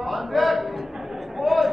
On deck! Boy!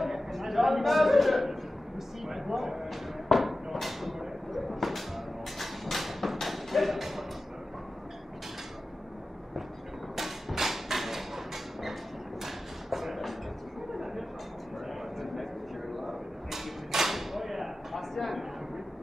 John Madison! Receive blow.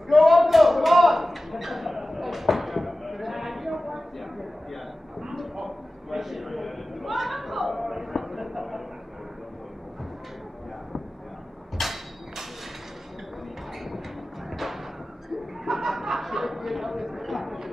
Come on!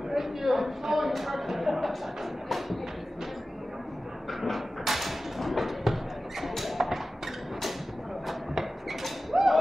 Thank you. Oh,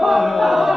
Yeah.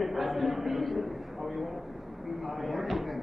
I'm not going to be. Oh, you won't? I am.